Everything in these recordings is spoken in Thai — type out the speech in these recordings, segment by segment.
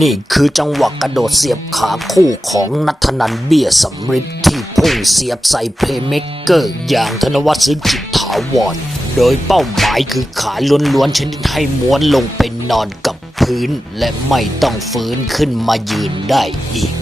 นี่คือจังหวะกระโดดเสียบขาคู่ของนัทนันเบี้ยสำริดที่พุ่งเสียบใส่เพลย์เมกเกอร์ อย่างธนวัฒน์ซึ้งจิตถาวร โดยเป้าหมายคือขาล้วนๆชนิดให้ม้วนลงไปนอนกับพื้น และไม่ต้องฟื้นขึ้นมายืนได้อีก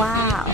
ว้าว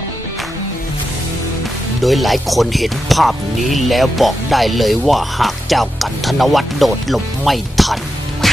โดยหลายคนเห็นภาพนี้แล้วบอกได้เลยว่าหากเจ้ากันธนวัฒน์โดดหลบไม่ทัน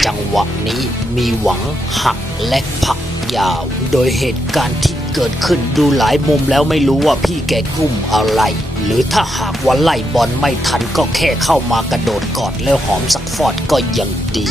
จังหวะนี้มีหวังหักและผักยาว โดยเหตุการณ์ที่เกิดขึ้นดูหลายมุมแล้วไม่รู้ว่าพี่แกกลุ่มอะไร หรือถ้าหากว่าไล่บอลไม่ทันก็แค่เข้ามากระโดดกอดแล้วหอมสักฟอดก็ยังดี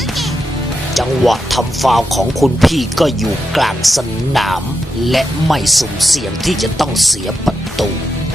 จังหวะทำฟาวของคุณพี่ก็อยู่กลางสนาม และไม่สุ่มเสี่ยงที่จะต้องเสียประตู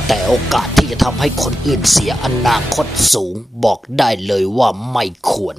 แต่โอกาสที่จะทำให้คนอื่นเสียอนาคตสูง บอกได้เลยว่าไม่ควร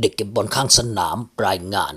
เด็กเก็บบอลข้างสนามรายงาน